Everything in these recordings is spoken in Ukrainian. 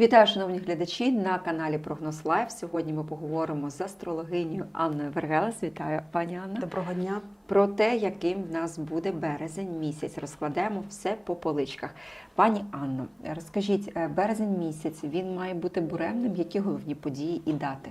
Вітаю, шановні глядачі на каналі Прогноз Лайв. Сьогодні ми поговоримо з астрологинею Анною Вергелес. Вітаю, пані Анна. Доброго дня. Про те, яким в нас буде березень місяць. Розкладемо все по поличках. Пані Анно, розкажіть, е, березень місяць він має бути буремним. Які головні події і дати?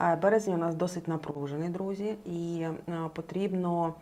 Е, Березень у нас досить напружений, друзі, і е, потрібно,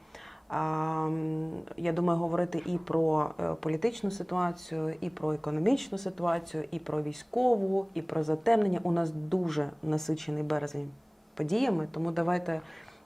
я думаю, говорити і про е, політичну ситуацію, і про економічну ситуацію, і про військову, і про затемнення. У нас дуже насичений березень подіями, тому давайте е,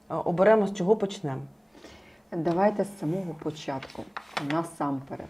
оберемо з чого почнемо. Давайте з самого початку. Насамперед.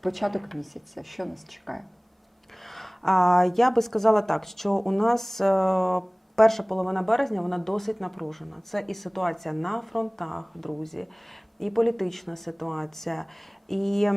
Початок місяця. Що нас чекає? Я би сказала так, що у нас е, перша половина березня вона досить напружена. Це і ситуація на фронтах, друзі, і політична ситуація, і е,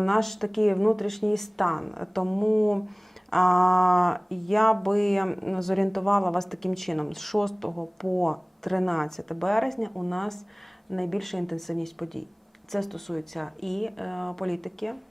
наш такий внутрішній стан. Тому а, я би зорієнтувала вас таким чином: з 6 по 13 березня у нас найбільша інтенсивність подій. Це стосується і е, політики, а,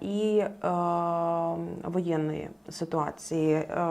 і е, воєнної ситуації. Е,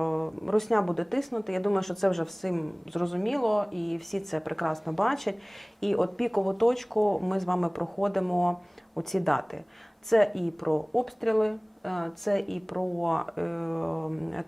Русня буде тиснути. Я думаю, що це вже всім зрозуміло, і всі це прекрасно бачать. І от пікову точку ми з вами проходимо у ці дати. Це і про обстріли, е, це і про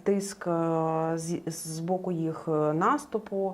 тиск з, боку їх наступу.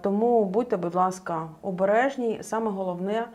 Тому будьте, будь ласка, обережні. Саме головне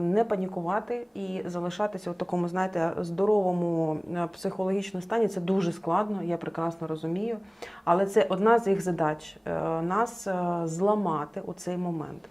не панікувати і залишатися в такому, знаєте, здоровому е, психологічному стані. Це дуже складно, я прекрасно розумію. Але це одна з їх задач е, нас е, зламати у цей момент.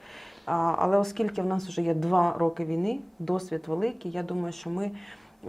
Але оскільки в нас вже є два роки війни, досвід великий, я думаю, що ми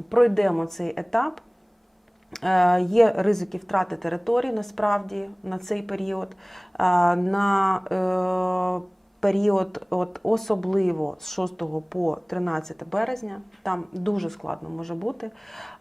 пройдемо цей етап. Є ризики втрати території насправді на цей період. На період, от особливо з 6 по 13 березня, там дуже складно може бути.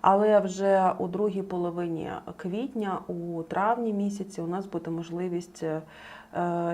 Але вже у другій половині квітня, у травні місяці, у нас буде можливість е,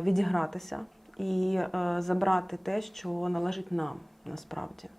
відігратися і е, забрати те, що належить нам насправді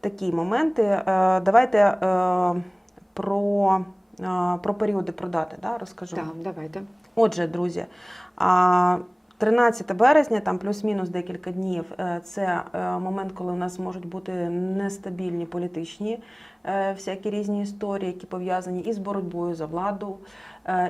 такі моменти. Е, Давайте про, про періоди продати да, розкажу. Так, давайте. Отже, друзі, 13 березня, там плюс-мінус декілька днів, е, це е, момент, коли у нас можуть бути нестабільні політичні е, всякі різні історії, які пов'язані із боротьбою за владу,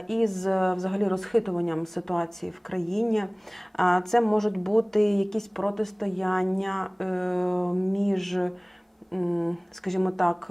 і з е, взагалі розхитуванням ситуації в країні. Це можуть бути якісь протистояння між, скажімо так,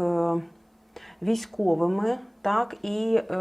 військовими, так і е,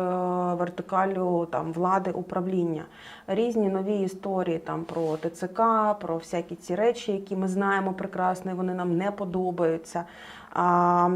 вертикалю там влади управління. Різні нові історії там про ТЦК, про всякі ці речі, які ми знаємо прекрасно, і вони нам не подобаються. А,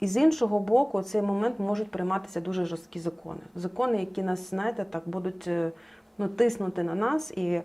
і з іншого боку, у цей момент можуть прийматися дуже жорсткі закони. Закони, які нас, знаєте, так будуть е, ну, тиснути на нас. І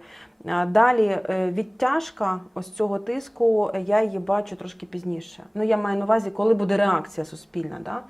далі е, відтяжка ось цього тиску, е, я її бачу трошки пізніше. Ну, я маю на увазі, коли буде реакція суспільна. Да?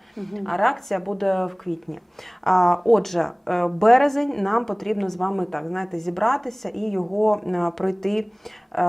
А реакція буде в квітні. А, Отже, е, березень нам потрібно з вами так знаєте, зібратися і його е, пройти е,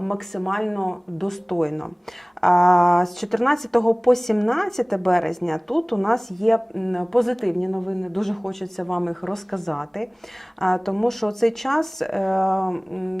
максимально достойно. З 14 по 17 березня тут у нас є позитивні новини. Дуже хочеться вам їх розказати, А, тому що цей час, е,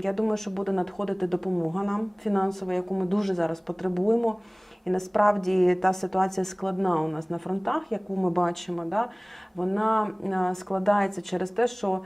я думаю, що буде надходити допомога нам фінансова, яку ми дуже зараз потребуємо. І насправді та ситуація складна у нас на фронтах, яку ми бачимо, да, вона е, складається через те, що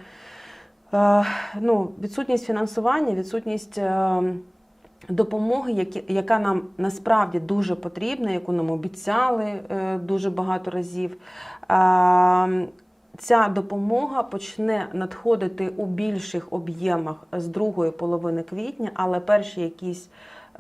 е, ну, відсутність фінансування, відсутність допомоги, яка нам насправді дуже потрібна, яку нам обіцяли дуже багато разів. Ця допомога почне надходити у більших об'ємах з другої половини квітня, але перші якісь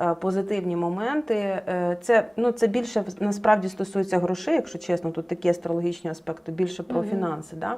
е, позитивні моменти. е, Це, ну, це більше насправді стосується грошей, якщо чесно, тут такі астрологічні аспекти, більше про Мгм. фінанси. Да?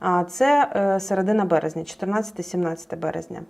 А це е, середина березня, 14-17 березня.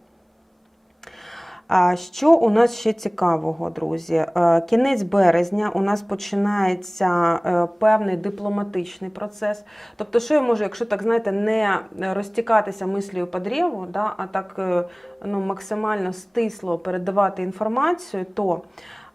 А що у нас ще цікавого, друзі? Е, Кінець березня у нас починається е, певний дипломатичний процес. Тобто, що я можу, якщо так знаєте, не розтікатися мислею по древу, да, а так е, ну, максимально стисло передавати інформацію, то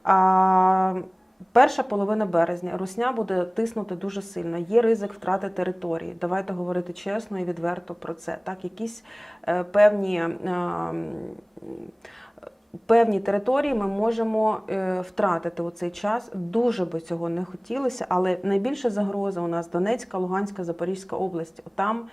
а, Перша половина березня русня буде тиснути дуже сильно. Є ризик втрати території. Давайте говорити чесно і відверто про це. Так, якісь е, певні, е, певні території ми можемо е, втратити у цей час. Дуже би цього не хотілося, але найбільша загроза у нас Донецька, Луганська, Запорізька область. Там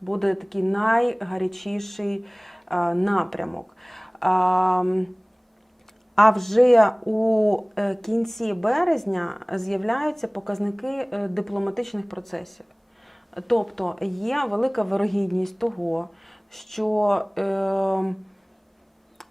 буде такий найгарячіший е, напрямок. А, вже у е, кінці березня з'являються показники дипломатичних процесів. Тобто є велика вирогідність того, що е,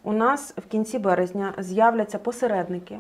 у нас в кінці березня з'являться посередники.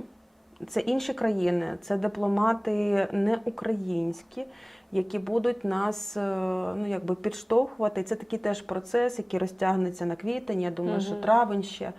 Це інші країни, це дипломати не українські, які будуть нас е, ну, якби підштовхувати. Це такий теж процес, який розтягнеться на квітень. Я думаю, що травень ще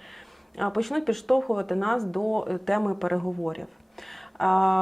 почнуть підштовхувати нас до е, теми переговорів.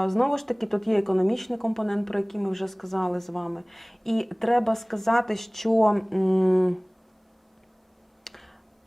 Знову ж таки, тут є економічний компонент, про який ми вже сказали з вами. І треба сказати, що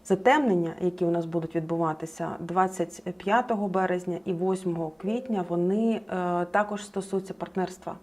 затемнення, які у нас будуть відбуватися 25 березня і 8 квітня, вони е, також стосуються партнерства.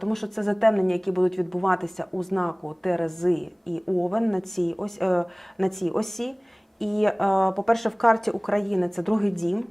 Тому що це затемнення, які будуть відбуватися у знаку Терези і Овен на цій ось е, на цій осі. І, е, по-перше, в карті України це другий дім,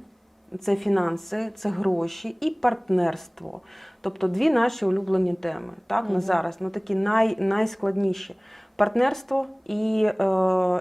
це фінанси, це гроші і партнерство. Тобто дві наші улюблені теми так, на зараз, ну такі най, найскладніші. Партнерство і е,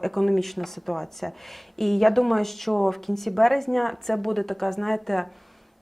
економічна ситуація. І я думаю, що в кінці березня це буде така, знаєте,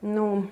ну,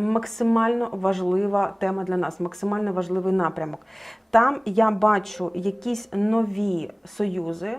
максимально важлива тема для нас, максимально важливий напрямок. Там я бачу якісь нові союзи,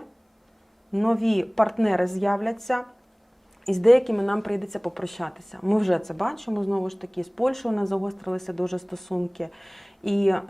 нові партнери з'являться. І з деякими нам прийдеться попрощатися. Ми вже це бачимо знову ж таки. З Польщею у нас загострилися дуже стосунки, і е,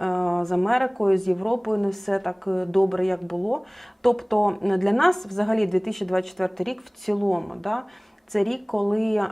з Америкою, з Європою не все так е, добре, як було. Тобто для нас, взагалі, 2024 рік в цілому, да, це рік, коли е,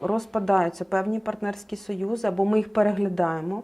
розпадаються певні партнерські союзи, або ми їх переглядаємо.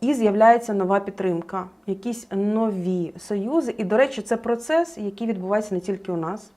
І з'являється нова підтримка, якісь нові союзи. І, до речі, це процес, який відбувається не тільки у нас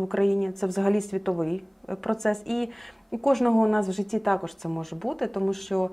в Україні, це взагалі світовий е, процес. І у кожного у нас в житті також це може бути, тому що е,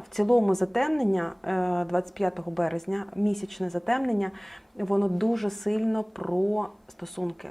в цілому затемнення е, 25 березня, місячне затемнення, воно дуже сильно про стосунки.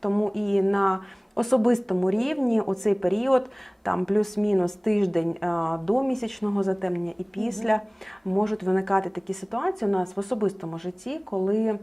Тому і на особистому рівні у цей період, там плюс-мінус тиждень е, до місячного затемнення і після, можуть виникати такі ситуації у нас в особистому житті, коли е,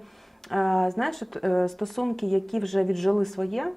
знаєш, е, стосунки, які вже віджили своє,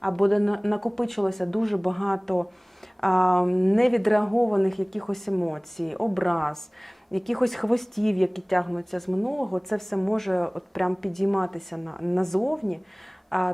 або де накопичилося дуже багато невідреагованих якихось емоцій, образ, якихось хвостів, які тягнуться з минулого, це все може от прям підійматися на, назовні.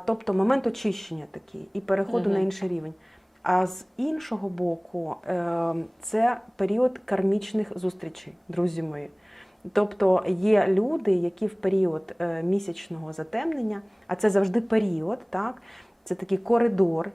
Тобто момент очищення такий і переходу Мгм. на інший рівень. А з іншого боку, е, це період кармічних зустрічей, друзі мої. Тобто є люди, які в період е, місячного затемнення, а це завжди період, так? це такий коридор,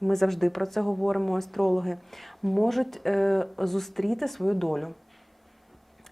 ми завжди про це говоримо, астрологи, можуть е, зустріти свою долю.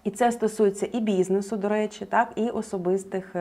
І це стосується і бізнесу, до речі, так, і особистих,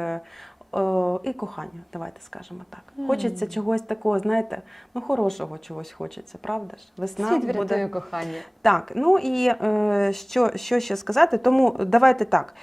е, і кохання, давайте скажемо так. Хочеться чогось такого, знаєте, ну хорошого чогось хочеться, правда ж? Весна Світ буде. врятує кохання. Так, ну і е, що, що ще сказати? Тому давайте так.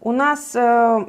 У нас е,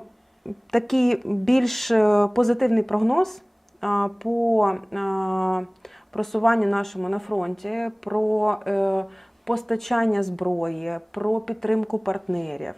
такий більш е, позитивний прогноз е, по е, просуванню нашому на фронті, про е, постачання зброї, про підтримку партнерів,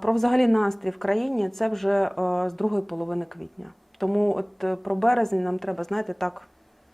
про взагалі настрій в країні це вже е, з другої половини квітня. Тому от е, про березень нам треба, знаєте, так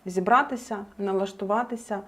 зібратися, налаштуватися,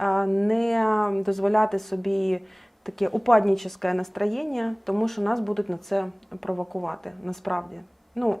е, не дозволяти собі таке упаднічне настроєння, тому що нас будуть на це провокувати насправді. Ну,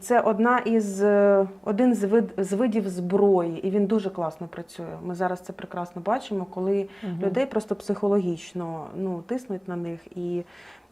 це одна із, е, один з, вид, з видів зброї, і він дуже класно працює. Ми зараз це прекрасно бачимо, коли Мгм. людей просто психологічно ну, тиснуть на них, і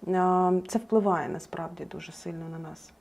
е, це впливає насправді дуже сильно на нас.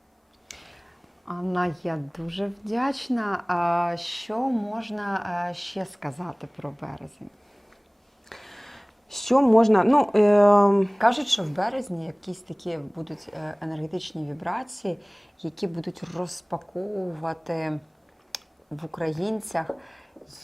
Анна, я дуже вдячна. А що можна е, ще сказати про березень? Що можна? Ну, е, Кажуть, що в березні якісь такі будуть е, енергетичні вібрації, які будуть розпаковувати в українцях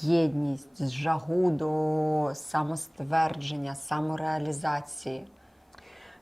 єдність, жагу до самоствердження, самореалізації?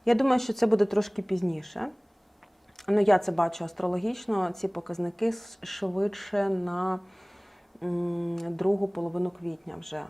Я думаю, що це буде трошки пізніше. Ну, я це бачу астрологічно. Ці показники швидше на другу половину квітня вже.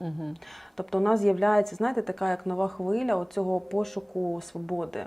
Угу. Тобто у нас з'являється, знаєте, така як нова хвиля цього пошуку свободи.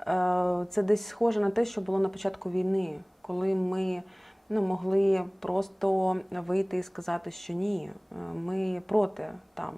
Е, Це десь схоже на те, що було на початку війни, коли ми ну, могли просто вийти і сказати, що ні, е, ми проти там.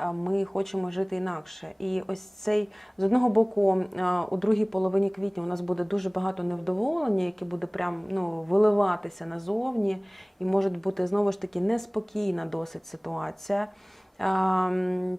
е, Ми хочемо жити інакше. І ось цей з одного боку, е, у другій половині квітня у нас буде дуже багато невдоволення, яке буде прям ну, виливатися назовні, і може бути знову ж таки неспокійна досить ситуація.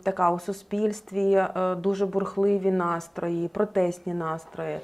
Така у суспільстві дуже бурхливі настрої, протестні настрої.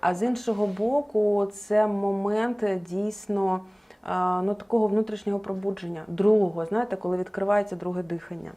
А з іншого боку, це момент е, дійсно е, ну, такого внутрішнього пробудження, другого, знаєте, коли відкривається друге дихання.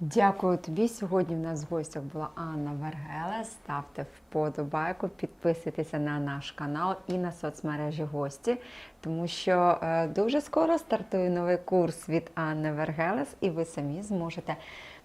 Дякую тобі. Сьогодні в нас в гостях була Анна Вергеле. Ставте вподобайку, підписуйтеся на наш канал і на соцмережі гості, тому що е, дуже скоро стартує новий курс від Анни Вергелес, і ви самі зможете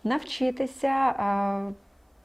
навчитися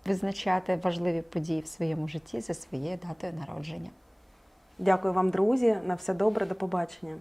визначати важливі події в своєму житті за своєю датою народження. Дякую вам, друзі. На все добре, до побачення.